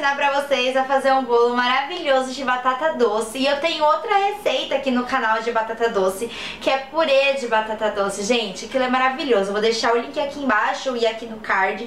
ensinar pra vocês a fazer um bolo maravilhoso de batata doce. E eu tenho outra receita aqui no canal de batata doce Que é purê de batata doce. Gente, aquilo é maravilhoso. Eu vou deixar o link aqui embaixo e aqui no card.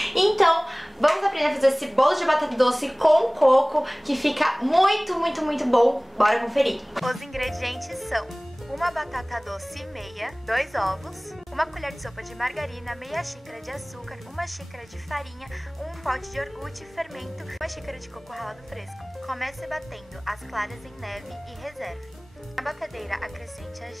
Então, vamos aprender a fazer esse bolo de batata doce com coco Que fica muito, muito, muito bom. Bora conferir. Os ingredientes são uma batata doce meia, dois ovos, uma colher de sopa de margarina, meia xícara de açúcar, uma xícara de farinha, um pote de iogurte, fermento, uma xícara de coco ralado fresco. Comece batendo as claras em neve e reserve. Na batedeira, acrescente as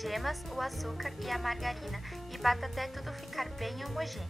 gemas, o açúcar e a margarina e bata até tudo ficar bem homogêneo.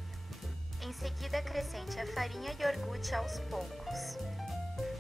Em seguida, acrescente a farinha e iogurte aos poucos.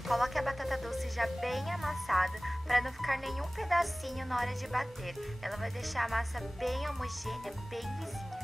Coloque a batata doce já bem amassada para não ficar nenhum pedacinho na hora de bater. Ela vai deixar a massa bem homogênea, bem lisinha.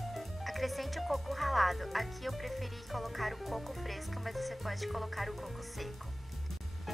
Acrescente o coco ralado. Aqui eu preferi colocar o coco fresco, mas você pode colocar o coco seco.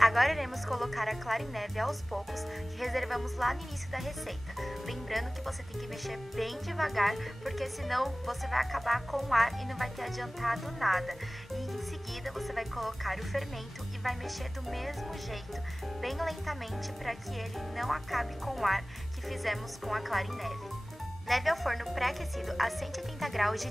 Agora iremos colocar a clara em neve aos poucos, que reservamos lá no início da receita. Lembrando que você tem que mexer bem devagar, porque senão você vai acabar com ar e não vai ter adiantado nada. E em seguida você vai colocar o fermento e vai mexer do mesmo jeito, bem lentamente, para que ele não acabe com o ar que fizemos com a clara em neve. Leve ao forno pré-aquecido a 180 graus de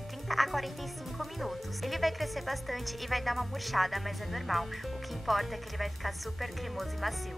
30 a 45 minutos. Ele vai crescer bastante e vai dar uma murchada, mas é normal. O que importa é que ele vai ficar super cremoso e macio.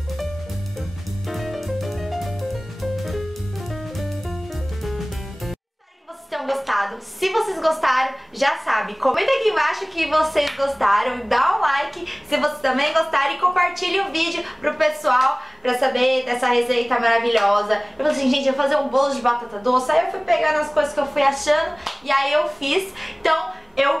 Tenham gostado. Se vocês gostaram, já sabe, comenta aqui embaixo que vocês gostaram, dá um like se vocês também gostaram e compartilhe o vídeo pro pessoal pra saber dessa receita maravilhosa. Eu falei assim, gente, eu vou fazer um bolo de batata doce, aí eu fui pegando as coisas que eu fui achando e aí eu fiz. Então, eu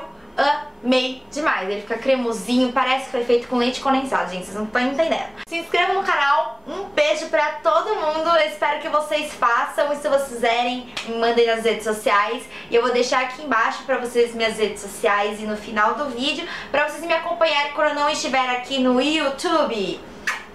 amei demais. Ele fica cremosinho, parece que foi feito com leite condensado, gente. Vocês não estão entendendo. Se inscreva no canal. Um beijo pra todo mundo. Eu espero que vocês façam. E se vocês fizerem, mandem nas redes sociais. E eu vou deixar aqui embaixo pra vocês minhas redes sociais e no final do vídeo. Pra vocês me acompanharem quando eu não estiver aqui no YouTube.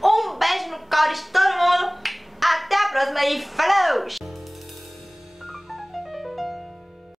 Um beijo no couro de todo mundo. Até a próxima e falou!